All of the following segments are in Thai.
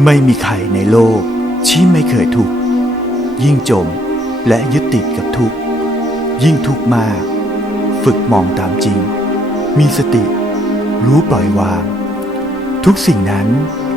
ไม่มีใครในโลกที่ไม่เคยทุกข์ยิ่งจมและยึดติดกับทุกข์ยิ่งทุกข์มาก ฝึกมองตามจริง มีสติ รู้ปล่อยวาง ทุกสิ่งนั้น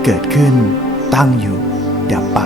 เกิดขึ้น ตั้งอยู่ ดับไป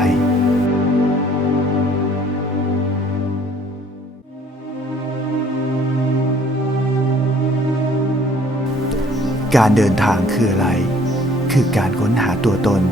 การเดินทางคืออะไร คือการค้นหาตัวตน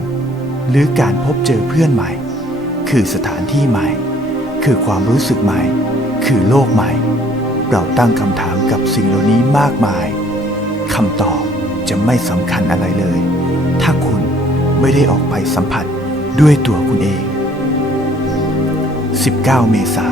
หรือการพบเจอเพื่อนใหม่ คือสถานที่ใหม่ คือความรู้สึกใหม่ คือโลกใหม่ เราตั้งคำถามกับสิ่งเหล่านี้มากมายคำตอบจะไม่สำคัญอะไรเลย ถ้าคุณไม่ได้ออกไปสัมผัสด้วยตัวคุณเอง 19 เมษา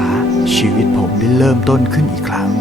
ชีวิตผมได้เริ่มต้นขึ้นอีกครั้ง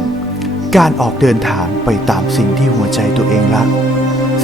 การออกเดินทางไปตามสิ่งที่หัวใจตัวเองรัก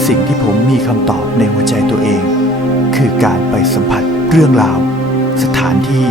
สิ่งที่ผมมีคำตอบในหัวใจตัวเอง คือการไปสัมผัสเรื่องราว สถานที่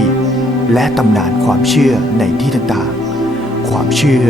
และตำนานความเชื่อในที่ต่างๆ ความเชื่อ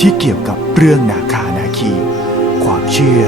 ที่เกี่ยวกับเรื่องนาคานาคี ความเชื่อ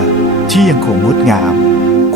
ที่ยังคงงดงาม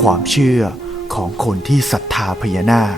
ความเชื่อของคนที่ศรัทธาพญานาค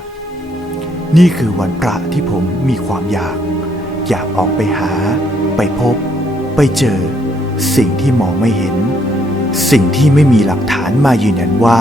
นี่คือวันพระที่ผมมีความอยาก อยากออกไปหา ไปพบ ไปเจอ สิ่งที่มองไม่เห็น สิ่งที่ไม่มีหลักฐานมายืนยันว่า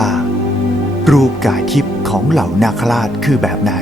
รูปกายทิพย์ของเหล่านาคราชคือแบบไหน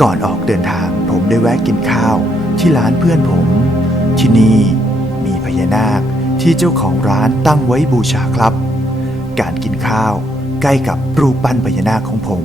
ก่อนออกเดินทางผมได้แวะกินข้าวที่ร้านเพื่อนผม ที่นี่มีพญานาคที่เจ้าของร้านตั้งไว้บูชาครับ การกินข้าวใกล้กับรูปปั้นพญานาคของผม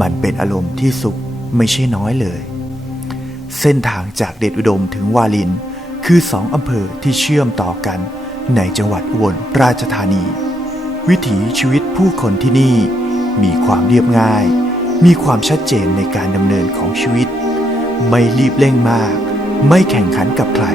มันเป็นอารมณ์ที่สุขไม่ใช่น้อยเลย เส้นทางจากเดชอุดมถึงวาลิน คือสองอำเภอที่เชื่อมต่อกันในจังหวัดอุบลราชธานี วิถีชีวิตผู้คนที่นี่ มีความเรียบง่าย มีความชัดเจนในการดำเนินของชีวิต ไม่รีบเร่งมาก ไม่แข่งขันกับใคร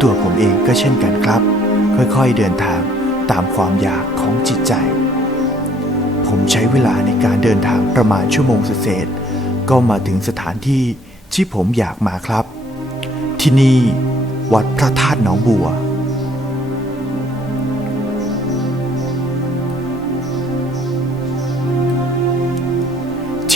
ตัวผมเองก็เช่นกันครับ ค่อยๆเดินทางตามความอยากของจิตใจ ผมใช้เวลาในการเดินทางประมาณชั่วโมงเศษก็มาถึงสถานที่ที่ผมอยากมาครับ ที่นี่วัดพระธาตุหนองบัว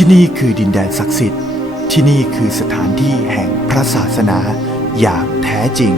ที่นี่คือดินแดนศักดิ์สิทธิ์ ที่นี่คือสถานที่แห่งพระศาสนาอย่างแท้จริง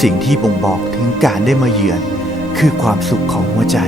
สิ่งที่บ่งบอกถึงการได้มาเยือน คือความสุขของหัวใจ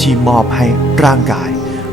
ที่มอบให้ร่างกาย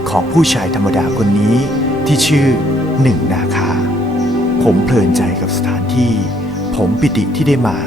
ของผู้ชายธรรมดาคนนี้ ที่ชื่อหนึ่งนาคา ผมเพลินใจกับสถานที่ ผมปิติที่ได้มา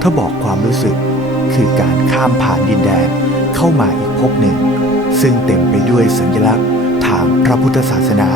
ถ้าบอกความรู้สึกคือการข้ามผ่านดินแดนเข้ามาอีกภพหนึ่ง ซึ่งเต็มไปด้วยสัญลักษณ์ ทางพระพุทธศาสนา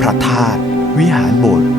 พระธาตุวิหารโบสถ์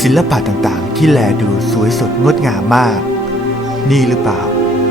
ศิลปะต่างๆ ที่แลดูสวยสดงดงามมาก นี่หรือเปล่า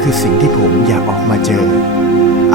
คือสิ่งที่ผมอยากออกมาเจอ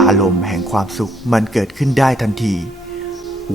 อารมณ์แห่งความสุขมันเกิดขึ้นได้ทันที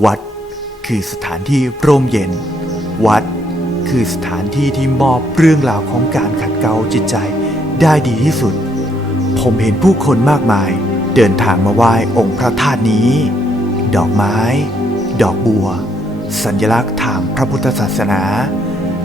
วัดคือสถานที่ร่มเย็น วัดคือสถานที่ที่มอบเรื่องราวของการขัดเกลาจิตใจได้ดีที่สุด ผมเห็นผู้คนมากมาย เดินทางมาไหว้องค์พระธาตุนี้ ดอกไม้ ดอกบัว สัญลักษณ์ทางพระพุทธศาสนา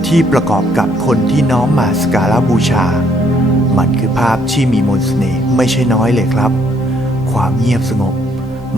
ที่ประกอบกับคนที่น้อมมาสการะบูชา มันคือภาพที่มีมนต์เสน่ห์ไม่ใช่น้อยเลยครับ ความเงียบสงบ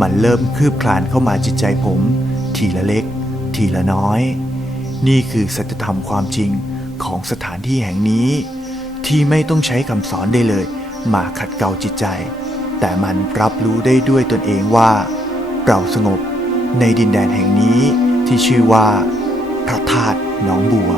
มันเริ่มคืบคลานเข้ามาจิตใจผม ทีละเล็ก ทีละน้อย นี่คือสัจธรรมความจริงของสถานที่แห่งนี้ ที่ไม่ต้องใช้คำสอนได้เลย มาขัดเกลาจิตใจ แต่มันรับรู้ได้ด้วยตนเองว่า เราสงบในดินแดนแห่งนี้ที่ชื่อว่า พระธาตุหนองบัว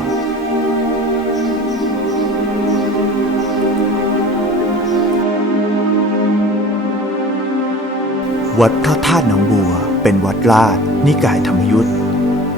วัดพระธาตุหนองบัวเป็นวัดลาดนิกายธรรมยุทธ์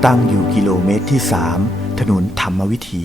ตั้งอยู่กิโลเมตรที่3ถนนธรรมวิถี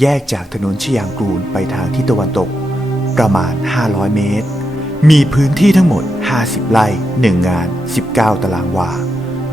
แยกจากถนนชยางกูลไปทางทิศตะวันตก ประมาณ 500 เมตร มีพื้นที่ทั้งหมด 50 ไร่1งาน 19 ตารางวา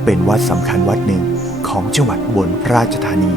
เป็นวัดสำคัญวัดหนึ่งของจังหวัดอุบลราชธานี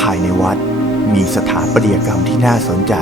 ภายในวัดมีสถาปัตยกรรมที่น่าสนใจ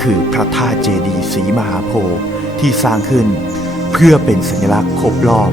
คือพระธาตุเจดีย์ศรีมหาโพธิ์ที่สร้างขึ้น เพื่อเป็นสัญลักษณ์ครบรอบ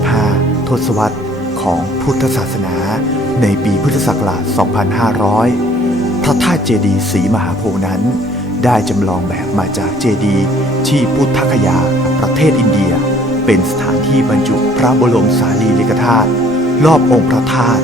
25 ทศวรรษของพุทธศาสนา ในปีพุทธศักราช 2500 พระธาตุเจดีย์ศรีมหาโพธิ์นั้น ได้จำลองแบบมาจากเจดีย์ที่พุทธคยา ประเทศอินเดีย เป็นสถานที่บรรจุพระบรมสารีริกธาตุรอบองค์พระธาตุ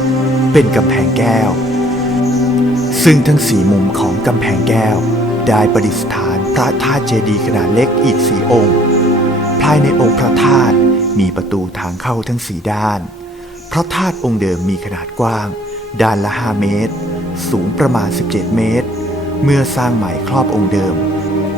เป็นกำแพงแก้ว ซึ่งทั้งสี่มุมของกำแพงแก้ว ได้ประดิษฐานพระธาตุเจดีย์ขนาดเล็กอีกสี่องค์ ภายในองค์พระธาตุมีประตูทางเข้าทั้งสี่ด้าน พระธาตุองค์เดิมมีขนาดกว้าง ด้านละ 5 เมตร สูงประมาณ 17 เมตร เมื่อสร้างใหม่ครอบองค์เดิม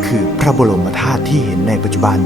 คือพระบรมธาตุที่เห็นในปัจจุบัน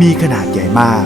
มีขนาดใหญ่มาก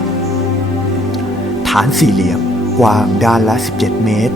ฐานสี่เหลี่ยมกว้างด้านละ 17 เมตร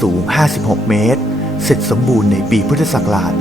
สูง 56 เมตร เสร็จสมบูรณ์ในปีพุทธศักราช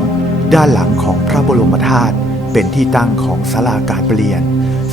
2512 ด้านหลังของพระบรมธาตุเป็นที่ตั้งของศาลาการเประเรียน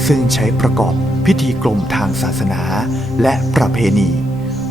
ซึ่งใช้ประกอบพิธีกรมทางศาสนาและประเพณี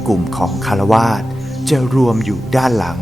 กลุ่มของคารวาสจะรวมอยู่ด้านหลัง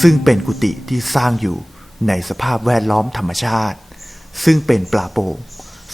ซึ่งเป็นกุฏิที่สร้างอยู่ในสภาพแวดล้อมธรรมชาติ ซึ่งเป็นปลาโป่ง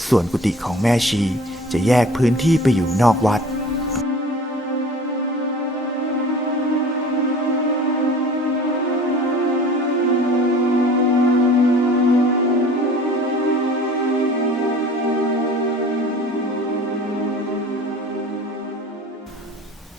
ส่วนกุฏิของแม่ชีจะแยกพื้นที่ไปอยู่นอกวัด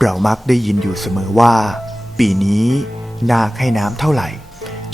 เรามักได้ยินอยู่เสมอว่า ปีนี้ นาคให้น้ำเท่าไหร่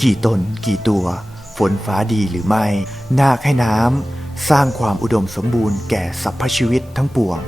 กี่ตนกี่ตัว ฝนฟ้าดีหรือไม่ นาคให้น้ำสร้างความอุดมสมบูรณ์แก่สรรพชีวิตทั้งปวง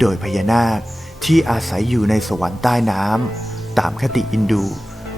โดยพญานาคที่อาศัยอยู่ในสวรรค์ใต้น้ำตามคติอินดู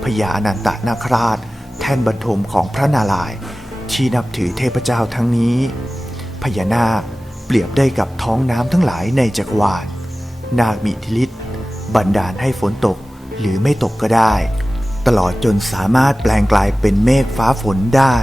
พญาอนันตนาคราช แท่นบรรทมของพระนารายณ์ที่นับถือเทพเจ้าทั้งนี้พญานาคเปรียบได้กับท้องน้ำทั้งหลายในจักรวาล นาคมีอิทธิฤทธิ์บันดาลให้ฝนตกหรือไม่ตกก็ได้ ตลอดจนสามารถแปลงกลายเป็นเมฆฟ้าฝนได้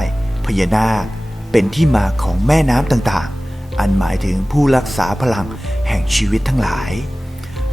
พญานาคเป็นที่มาของแม่น้ำต่างๆ อันหมายถึงผู้รักษาพลังแห่งชีวิตทั้งหลาย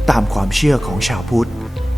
ตามความเชื่อของชาวพุทธ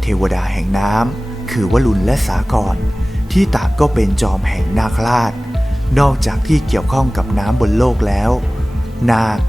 เทวดาแห่งน้ำคือวลุนและสากร ที่ต่างก็เป็นจอมแห่งนาคราช นอกจากที่เกี่ยวข้องกับน้ำบนโลกแล้ว นาค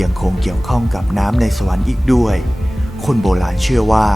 ยังคงเกี่ยวข้องกับน้ำในสวรรค์อีกด้วย คนโบราณเชื่อว่า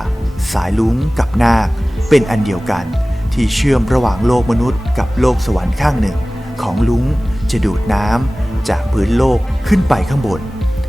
สายลุงกับนาค เป็นอันเดียวกัน ที่เชื่อมระหว่างโลกมนุษย์กับโลกสวรรค์ข้างหนึ่ง ของลุงจะดูดน้ำจากพื้นโลกขึ้นไปข้างบน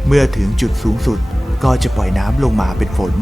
เมื่อถึงจุดสูงสุดก็จะปล่อยน้ำลงมาเป็นฝน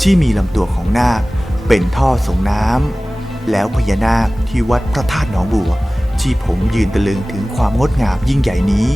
ที่มีลำตัวของนาค เป็นท่อส่งน้ำแล้วพญานาคที่วัดพระธาตุหนองบัว ที่ผมยืนตะลึงถึงความงดงามยิ่งใหญ่นี้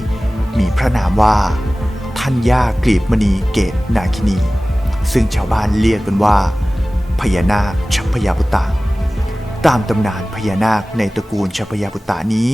มีพระนามว่าทัญญากรีบมณีเกตนาคินี ซึ่งชาวบ้านเรียกกันว่า พญานาคชัพยาปุตตะตามตำนานพญานาคในตระกูลชัพยาปุตตะนี้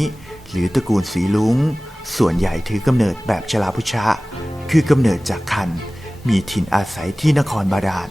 หรือตระกูลสีลุงส่วนใหญ่ถือกำเนิดแบบชลาพุชะ คือกำเนิดจากคัน มีถิ่นอาศัยที่นครบาดาล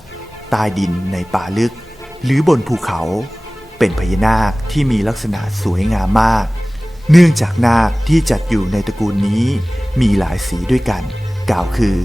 ใต้ดินในป่าลึก หรือบนภูเขา เป็นพญานาคที่มีลักษณะสวยงามมาก เนื่องจากนาคที่จัดอยู่ในตระกูลนี้ มีหลายสีด้วยกัน กล่าวคือ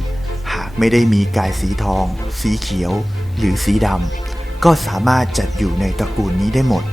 หากไม่ได้มีกายสีทอง สีเขียว หรือสีดำ ก็สามารถจัดอยู่ในตระกูลนี้ได้หมด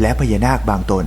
และพญานาคบางตน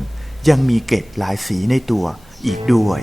ยังมีเกล็ดหลายสีในตัวอีกด้วย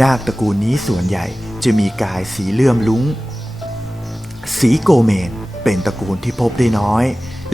นาคตระกูลนี้ส่วนใหญ่จะมีกายสีเลื่อมลุ้ง สีโกเมนเป็นตระกูลที่พบได้น้อย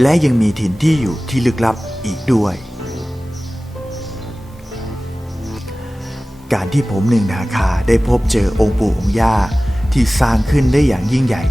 และยังมีถิ่นที่อยู่ที่ลึกลับอีกด้วย การที่ผมหนึ่งนาคาได้พบเจอองค์ปู่องค์ย่าที่สร้างขึ้นได้อย่างยิ่งใหญ่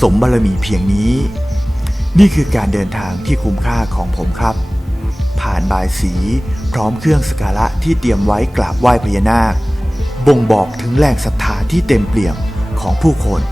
สมบารมีเพียงนี้ นี่คือการเดินทางที่คุ้มค่าของผมครับ ผ่านบายสีพร้อมเครื่องสการะที่เตรียมไว้กราบไหว้พญานาค บ่งบอกถึงแรงศรัทธาที่เต็มเปี่ยมของผู้คน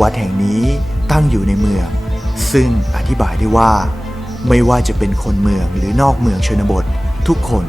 วัดแห่งนี้ตั้งอยู่ในเมือง ซึ่งอธิบายได้ว่า ไม่ว่าจะเป็นคนเมืองหรือนอกเมืองชนบท ทุกคน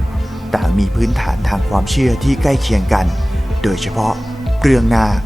ต่างมีพื้นฐานทางความเชื่อที่ใกล้เคียงกัน โดยเฉพาะเรื่องนาค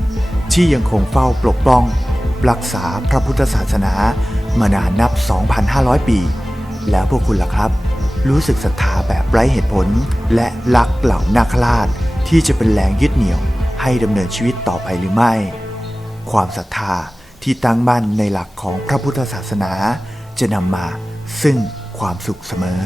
ที่ยังคงเฝ้าปกป้อง รักษาพระพุทธศาสนา มานานนับ 2,500 ปี แล้วพวกคุณล่ะครับ รู้สึกศรัทธาแบบไร้เหตุผล และรักเหล่านาคราชที่จะเป็นแรงยึดเหนี่ยวให้ดำเนินชีวิตต่อไปหรือไม่ ความศรัทธาที่ตั้งมั่นในหลักของพระพุทธศาสนา จะนำมาซึ่งความสุขเสมอ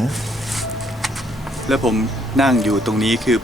แล้วผมนั่งอยู่ตรงนี้คือ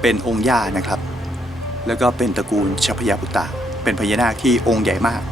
เป็นองค์ย่านะครับ แล้วก็เป็นตระกูลชพยาปุตตะ เป็นพญานาคที่องค์ใหญ่มาก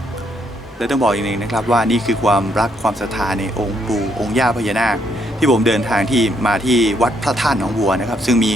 และต้องบอกอย่างหนึ่งนะครับว่านี่คือความรักความศรัทธาในองค์ปู่องค์ย่าพญานาค ที่ผมเดินทางที่มาที่วัดพระธาตุหนองบัวนะครับ ซึ่งมี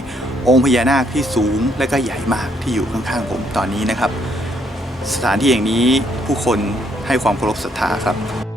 องค์พญานาคที่สูงและก็ใหญ่มากที่อยู่ข้างๆผมตอนนี้นะครับ สถานที่แห่งนี้ผู้คนให้ความเคารพศรัทธาครับ